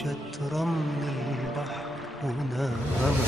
فرشة رمل البحر ونامت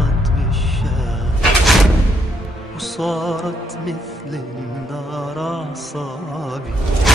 وتغطت بالشام وصارت مثل النار أعصابي.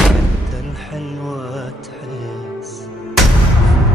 أنت الحلوة تحس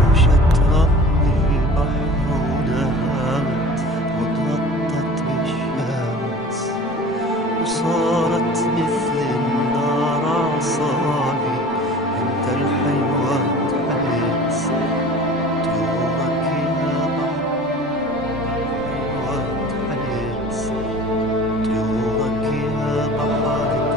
فرشة رمل البحر ونامت وتغطت بالشمس وصارت مثل النار